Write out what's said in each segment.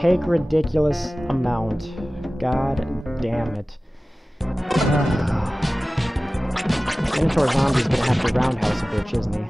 take ridiculous amount. God damn it. Minotaur Zombie's gonna have to roundhouse a bitch, isn't he?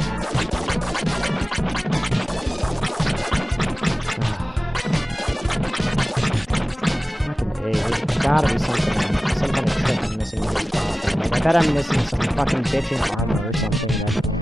Fucking gotta be something, some kind of trick I'm missing. Like, I bet I'm missing some fucking bitching armor or something that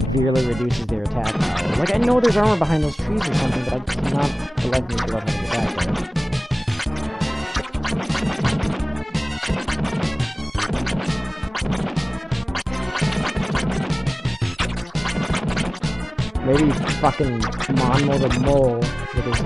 severely reduces their attack power. Like, I know there's armor behind those trees or something, but I cannot the life me get back there. Maybe fucking Monmo the Mole with his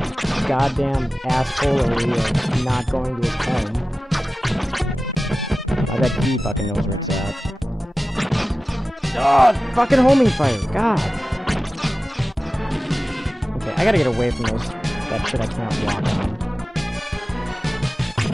goddamn assholery of uh, not going to his home. I bet he fucking knows where it's at. Oh, fucking homing fire, god. Okay, I gotta get away from those, that shit I can't walk on.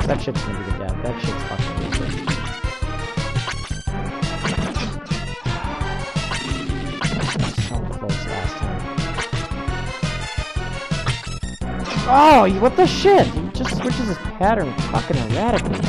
That shit's gonna be the death. That shit's fucking useless. So. Oh, what the shit? He just switches his pattern fucking erratically.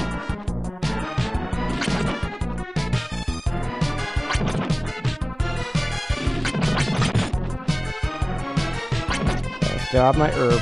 Still have my herb.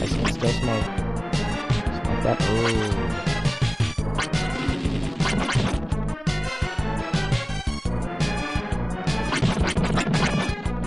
I can still smoke. Smoke that. Oh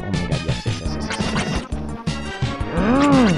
my god, yes, yes, yes, yes, yes. Mm.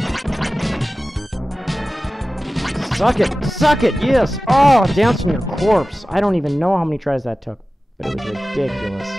Suck it! Suck it! Yes! Oh, dance on your corpse! I don't even know how many tries that took, but it was ridiculous.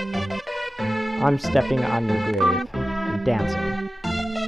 I'm stepping on your grave. and dancing.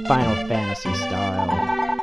Final Fantasy style.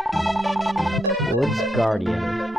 Woods Guardian.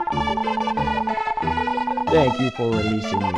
Thank you for releasing me.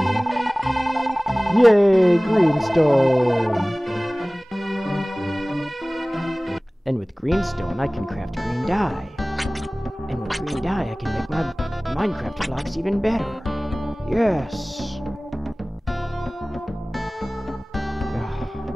Yay, Greenstone! And with Greenstone, I can craft green dye. And with green dye, I can make my Minecraft blocks even better. Yes!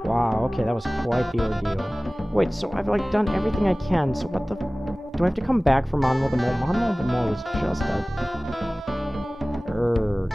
Wow, okay, that was quite the ordeal. Wait, so I've, like, done everything I can, so what the... Do I have to come back for Monmo the Mole? The Mole was just a... Erg.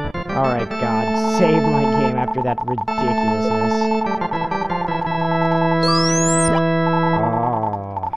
Alright, God, save my game after that ridiculousness. Oh,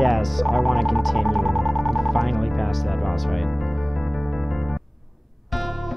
yes, I want to continue. and Finally past that boss fight.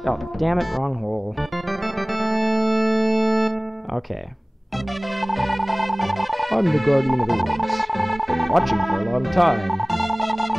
Oh, damn it, wrong hole. Okay. I'm the guardian of the woods. Been watching for a long time.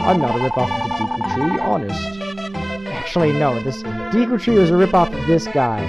I'm not a ripoff of the Deku Tree, honest. Actually, no, this Deku Tree was a ripoff of this guy.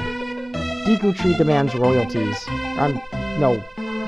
Deku Tree demands royalties. I'm... No,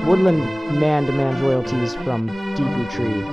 Woodland Man demands royalties from Deku Tree.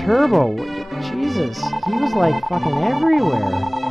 Turbo, Jesus, he was like fucking everywhere.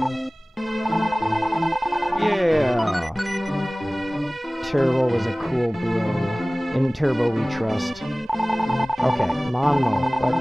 Turbo was a cool bro. In Turbo we trust. Okay, Monmo, but...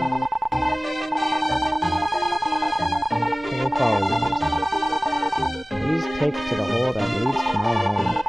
We'll follow you. Please take to the hole that leads to my home.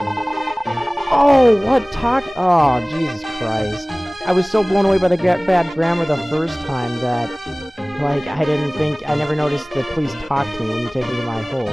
Oh, what talk? Oh, Jesus Christ. I was so blown away by the bad grammar the first time that, like, I didn't think, I never noticed the please talk to me when you take me to my hole.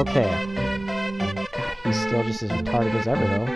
Okay. Still just as retarded as ever, though.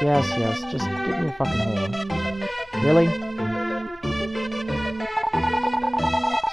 Yes, yes, just get in your fucking hole. Really?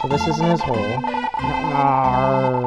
So this isn't his hole. Arrgh.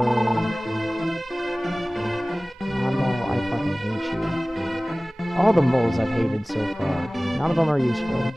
Momo, I fucking hate you. All the moles I've hated so far. None of them are useful.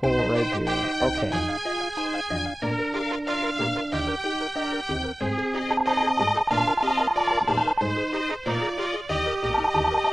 Hole right here. Okay.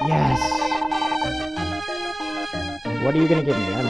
Yes! What are you gonna give me? I'm...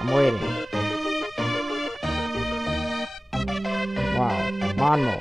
I'm waiting. Wow. Monmo.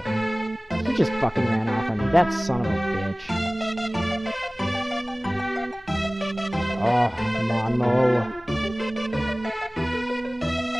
He just fucking ran off on me. That son of a bitch. Oh, come on, Mo.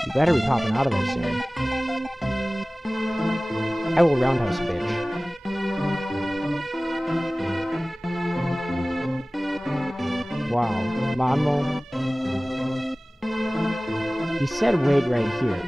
You better be popping out of there soon. I will roundhouse bitch. Wow. Monmo. He said wait right here.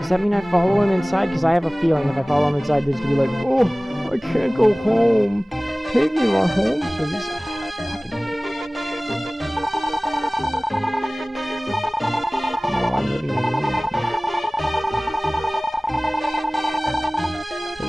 Does that mean I follow him inside? Because I have a feeling if I follow him inside, there's gonna be like, oh, I can't go home. Take me to our home, please.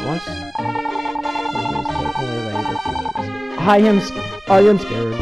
Once. I am, I am scared.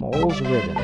Mole's ribbon.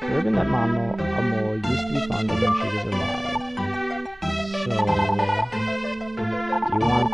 Ribbon that Mama a mole used to be fond of when she was alive. So, do you want?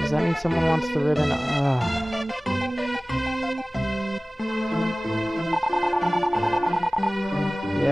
Does that mean someone wants the ribbon? Ugh.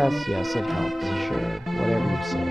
Yes, yes, it helps. Sure, whatever you say.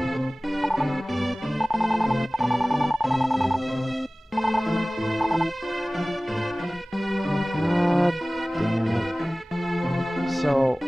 God damn it. So,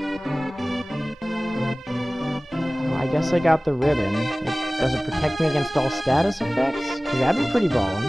I guess I got the ribbon. It, does it protect me against all status effects? Because that'd be pretty ballin'.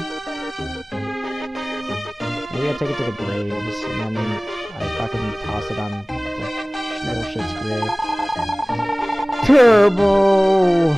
Maybe I take it to the graves, and then I fucking toss it on the little shit's grave. Turbo!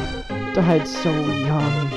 Died so young.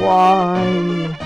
Why?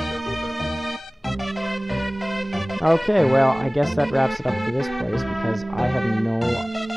Okay, well, I guess that wraps it up for this place because I have no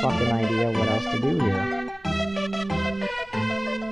fucking idea what else to do here.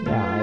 Yeah, I,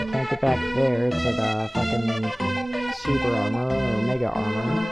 I can't get back there to the fucking super armor or mega armor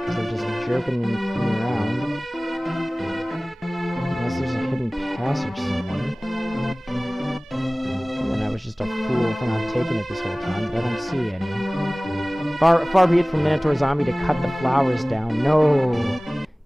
because they're just jerking me around. Unless there's a hidden passage somewhere. And then I was just a fool for not taking it this whole time, but I don't see any. Far, far be it from Minotaur Zombie to cut the flowers down. No!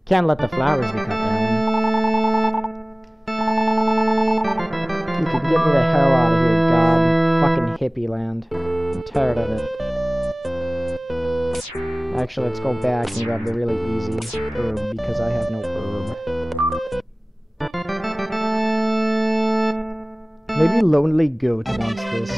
Can't let the flowers be cut down. You can get me the hell out of here, God. Fucking hippie land. I'm tired of it. Actually, let's go back and grab the really easy herb because I have no herb. Maybe Lonely Goat wants this.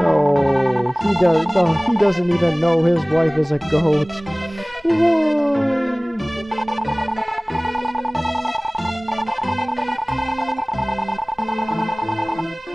No, he does. No, he doesn't even know his wife is a goat.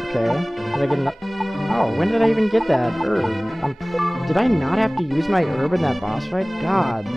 Okay. Did I get enough? Oh, when did I even get that herb? I'm, did I not have to use my herb in that boss fight? God,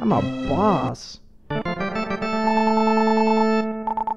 I'm a boss.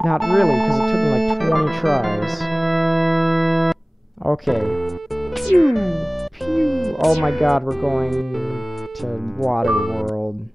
Not really, because it took me like 20 tries. Okay. Pew! Pew! Oh my god, we're going to Water World.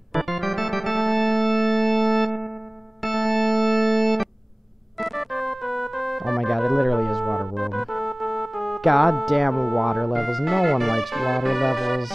Oh my god, it literally is Water World. Goddamn water levels. No one likes water levels.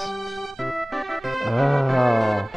Oh.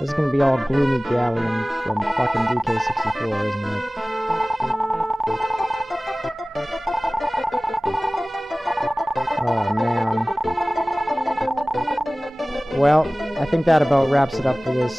This is gonna be all Gloomy Galleon from fucking DK64, isn't it? Well, I think that about wraps it up for this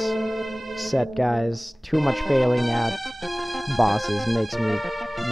set, guys. Too much failing at bosses makes me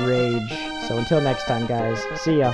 rage. So until next time, guys, see ya.